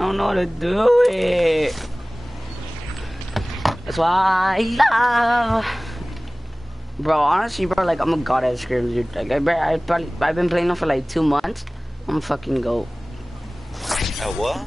don't know how to do it. That's why I love. Bro, honestly, bro, like I'm a god at scrims, dude. Like I, I probably, I've been playing them for like two months. I'm a fucking goat At what?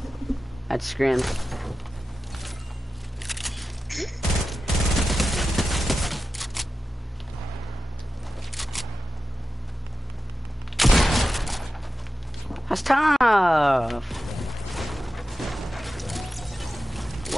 at scrims. That's tough.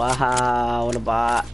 Wow, what a bot.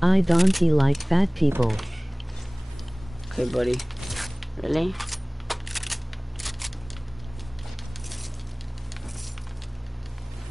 I don't like fat people. Okay, buddy. Really?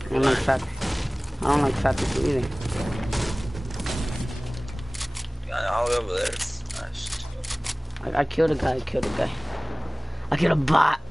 I don't like fat. I don't like fat people either. Yeah, all over there. Nice. I, I killed a guy. I killed a guy. I killed a bot.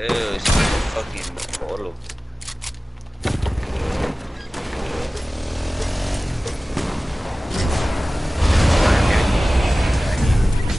Ew, it's like a fucking bottle.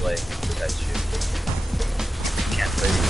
Play that shit. Can't play this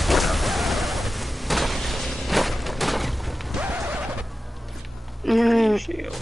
Mm. Shield.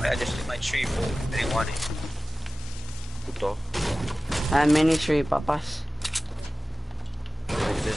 I just did my tree, bro. I didn't want it. Puto. I have mini tree, papas.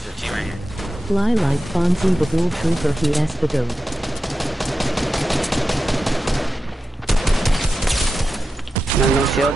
There's a team right here. Fly like Fonzie the Bull Trooper he is the goat. No, no shield.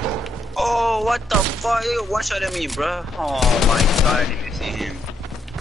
Oh, what the fuck? You one shot at me, bro. Oh my god, I didn't even see him.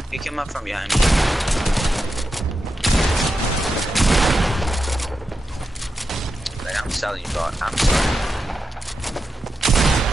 He came up from behind me. Like, I'm selling you, dog. I'm sorry.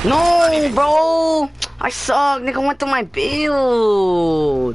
No, bro. I suck. Nigga went through my build.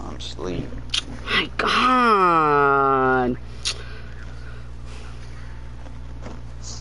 I'm sleep. My God.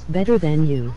Better than you.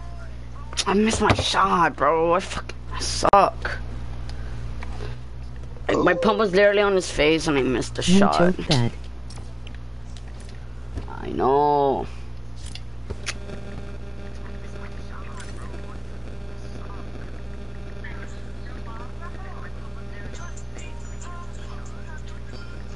I missed my shot, bro. I fucking I suck. Like, my oh. pump was literally on his face and I missed the You shot. joke that.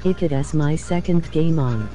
It it as my second game on.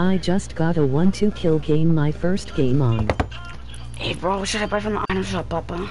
I just got a 1-2 kill game my first game on. Hey, bro, what should I buy from the item shop, Papa?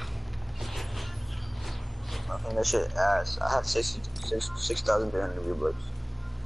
I think that shit ass. I have 6,000 6, 6,300 V-Bucks.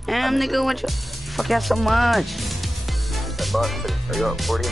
Damn, nigga, what you... Fuck yeah, so much. I bought, are you at 40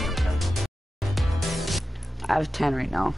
I have 10 right now.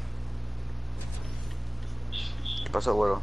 ¿Qué pasó, güero?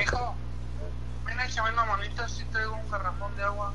Hijo, ven a echarme una manita si traigo un garrafón de agua.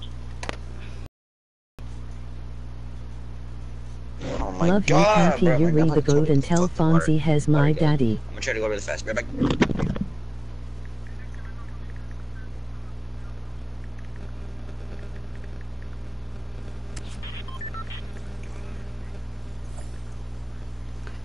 Oh my Love you god, happy bro. you read the goat and tell. Fonzie has my daddy. I'm gonna try to go really fast. Right back.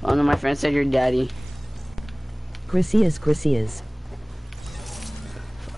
One no, my friend said your daddy. Gracias gracias.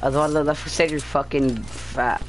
Eduardo, that said you're fucking fat.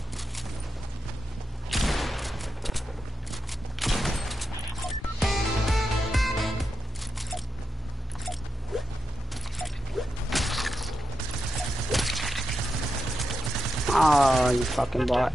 Oh, you fucking bot.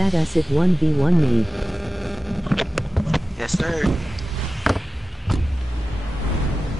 That as it 1v1 me. Yes, sir.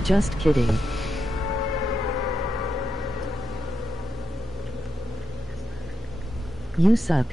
Just kidding. You suck.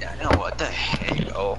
Yeah, I know what the heck, bro.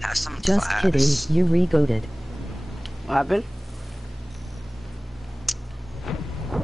Have some Just class. kidding, you regoated. What happened?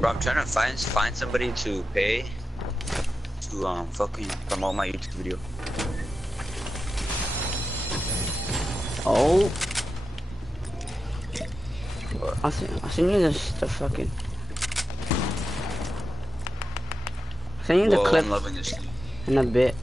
Bro, I'm trying to find find somebody to pay to um fucking promote my YouTube video. Oh. I see. I seen you this the fucking. I seen you the Whoa, clip I'm loving this in a bit.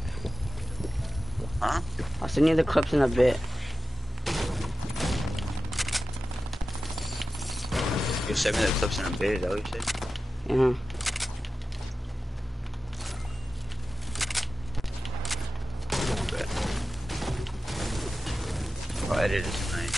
Huh? I'll send you the clips in a bit. You sent me the clips in a bit, is that what you said? Yeah. I'll edit it tonight.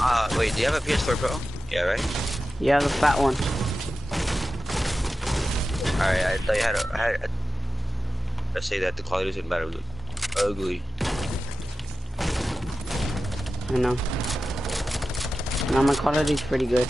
Uh, wait, do you have a PS4 Pro? Yeah, right? Yeah, the fat one. Alright, I thought you had a, I had, let's say that the quality isn't was ugly. I know. Now my quality's pretty good.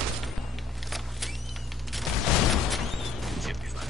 Should be fine.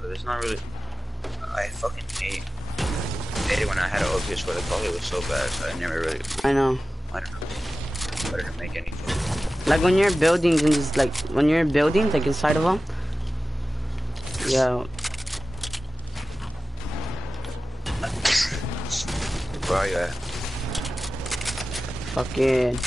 But it's not really, I fucking hate, hate it when I had an OPS where the quality was so bad, so I never really, I know. I don't know, I didn't make anything. Like when you're in buildings and just like when you're in buildings, like inside of them. Yeah, Where are you at? fucking.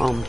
Um,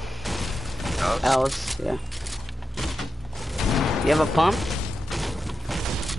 Alex? else, yeah. You have a pump?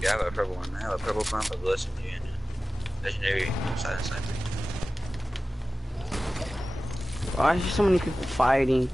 Yeah, I have a purple one. I have a purple pump, a blue SMG, and a legendary silent sniper. Why is there so many people fighting?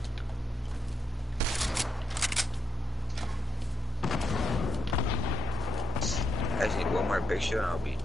I just need one more picture and I'll be.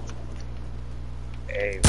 Hey,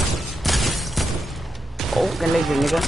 Oh, get laser, nigga.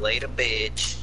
later, bitch.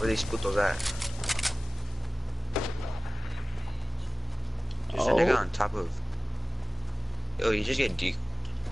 Where these putos at? There's a nigga Oh. on top of. Yo, you just get deep.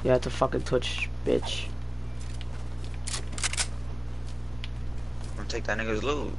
Yeah, it's a fucking Twitch, bitch. I'm gonna take that nigga's loot.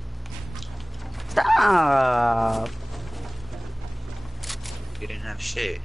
Stop! You didn't have shit.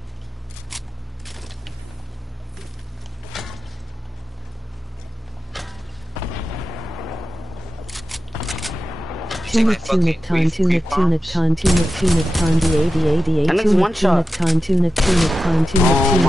Take my Tunic, fucking tunic, ton, weed- tunic, weed tunic, bombs. ton, tunic, tunic, ton, the 80, 80, That makes tunic, one shot. tunic, ton, tunic, tunic, ton, tunic, Oh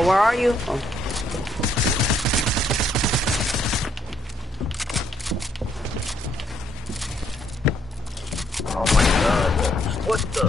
Where are you? Oh. Oh my god. What the?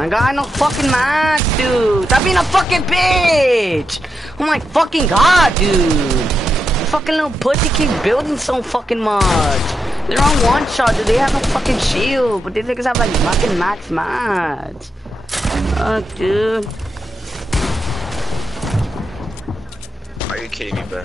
I got no fucking match, dude. Stop being a fucking bitch. Oh my fucking god, dude. You fucking little pussy keep building so fucking much. They're on one shot, dude. They have no fucking shield, but these niggas have like fucking max match. Oh, Fuck, dude. Are you kidding me, bro?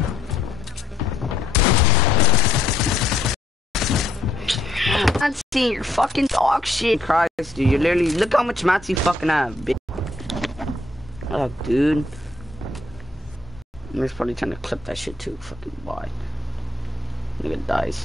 I'm not seeing your fucking dog shit, Christ, dude. You literally look how much mats you fucking have, bitch. Oh, dude. I'm just probably trying to clip that shit too. Fucking why? Nigga dies.